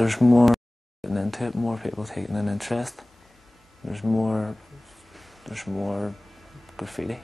there's more getting into it, more people taking an interest. There's more, there's more graffiti.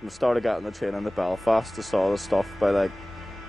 When I started getting the training to Belfast, I saw the stuff by like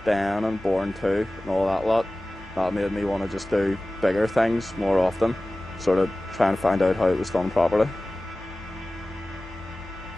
Dan and Born 2 and all that lot. That made me want to just do bigger things more often, sort of try and find out how it was done properly.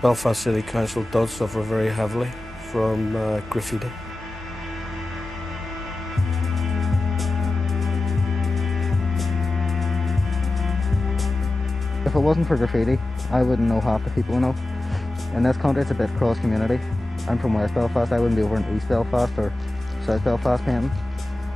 Belfast City Council does suffer very heavily from uh, graffiti. If it wasn't for graffiti, I wouldn't know half the people I know. In this country, it's a bit cross community. I'm from West Belfast. I wouldn't be over in East Belfast or South Belfast painting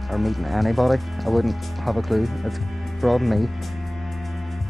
or meeting anybody. I wouldn't have a clue. It's broadened me.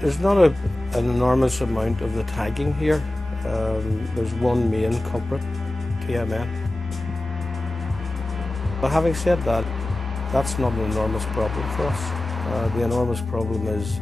There's not a, an enormous amount of the tagging here. Um, there's one main culprit, TMN. But having said that, that's not an enormous problem for us. Uh, the enormous problem is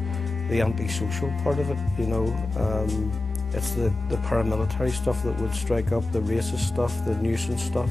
the antisocial part of it. You know, um, it's the, the paramilitary stuff that would strike up, the racist stuff, the nuisance stuff.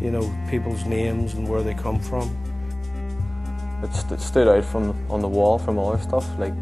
You know, people's names and where they come from. It, it stood out from on the wall from other stuff, like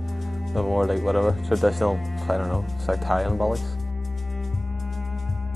the more like whatever traditional, I don't know, sectarian bollocks.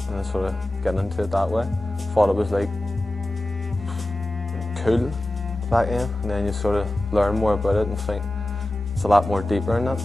And then sort of getting into it that way. Thought it was like cool back then, and then you sort of learn more about it and think it's a lot more deeper in that.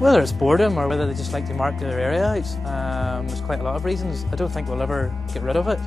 Whether it's boredom or whether they just like to mark their area out, um, there's quite a lot of reasons. I don't think we'll ever get rid of it.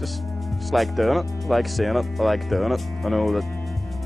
Just, just like doing it, I like seeing it, I like doing it. I know that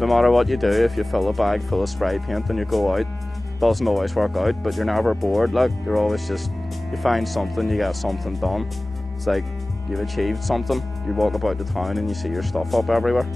no matter what you do, if you fill a bag full of spray paint and you go out, it doesn't always work out, but you're never bored. Like you're always just you find something, you get something done. It's like you've achieved something. You walk about the town and you see your stuff up everywhere.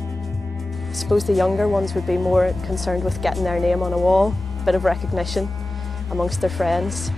I suppose the younger ones would be more concerned with getting their name on a wall, a bit of recognition amongst their friends.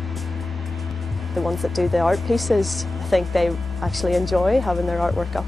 The ones that do the art pieces, I think they actually enjoy having their artwork up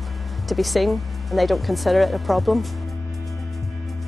to be seen and they don't consider it a problem.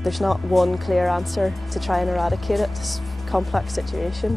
There's not one clear answer to try and eradicate it. It's a complex situation.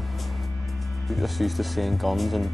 We're just used to seeing guns and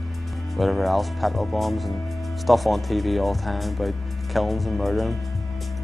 whatever else, petrol bombs and stuff on TV all the time about killings and murdering,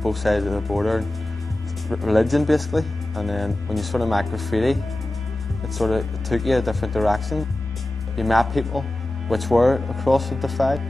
both sides of the border. Religion basically, and then when you sort of met graffiti, it sort of took you a different direction. You met people which were across the divide.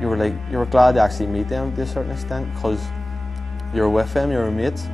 You were like you were glad to actually meet them to a certain extent because you're with them, you were mates,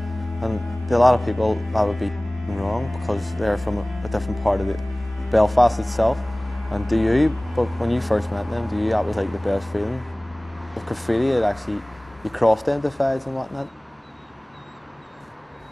and a lot of people that would be wrong because they're from a, a different part of the Belfast itself. And do you? But when you first met them, do you? That was like the best feeling. With graffiti, it actually you crossed them divides and whatnot.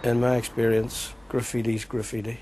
In my experience, graffiti's graffiti.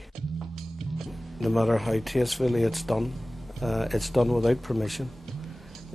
No matter how tastefully it's done, uh, it's done without permission.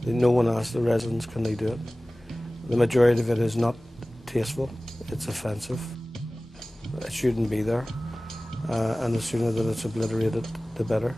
No one asks the residents can they do it. The majority of it is not tasteful, it's offensive. It shouldn't be there, uh, and the sooner that it's obliterated, the better.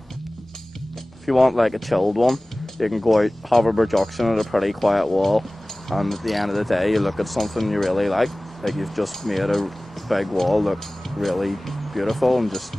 If you want like a chilled one, you can go out Haverford Junction at a pretty quiet wall, and at the end of the day, you look at something you really like. Like you've just made a big wall look really beautiful, and just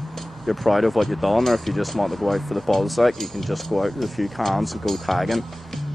you're proud of what you've done. Or if you just want to go out for the buzz, like you can just go out with a few cans and go tagging,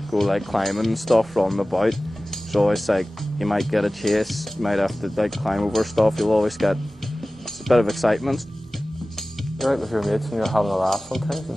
go like climbing and stuff, running about. So it's like you might get a chase, you might have to like climb over stuff. You'll always get a bit of excitement. You're out with your mates and you're having a laugh sometimes.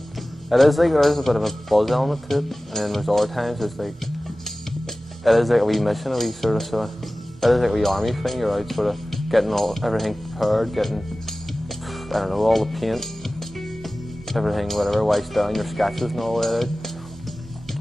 And it is like there is a bit of a buzz element to it, and then there's other times it's like it is like a wee mission, a wee sort of sort of is like the army thing. You're out sort of getting all everything prepared, getting I don't know all the paint, everything whatever wipes down your sketches and all that.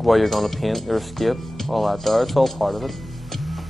Where you're going to paint your escape, all that there. It's all part of it.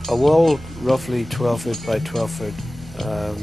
A wall roughly 12 foot by 12 foot um,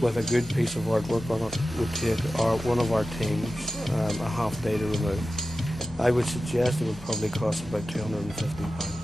with a good piece of artwork on it would take our, one of our teams um, a half day to remove. I would suggest it would probably cost about £250.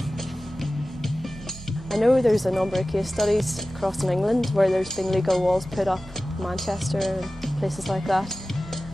I know there's a number of case studies across in England where there's been legal walls put up, Manchester and places like that.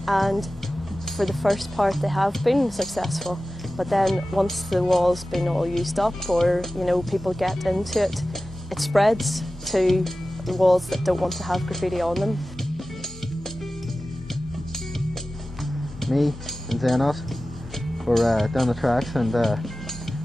And for the first part they have been successful. But then once the wall's been all used up or you know people get into it, it spreads to walls that don't want to have graffiti on them. Me and Xenos were uh, down the tracks and uh,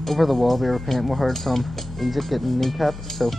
over the wall we were painting. We heard some Egypt getting kneecapped, so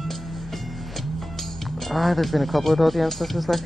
Ah, there's been a couple of dodgy instances, like.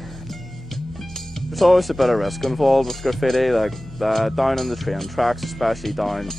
There's always a bit of risk involved with graffiti, like uh, down on the train tracks, especially down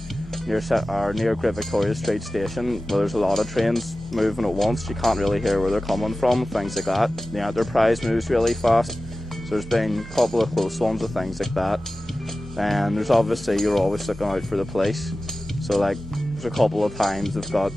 near or near Great Victoria Street Station, where there's a lot of trains moving at once. You can't really hear where they're coming from, things like that. The Enterprise moves really fast, so there's been a couple of close ones of things like that. And there's obviously you're always looking out for the police. So like there's a couple of times they've got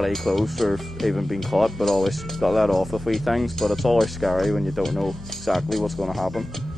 pretty close or even been caught, but always got let off with wee things. But it's always scary when you don't know exactly what's going to happen.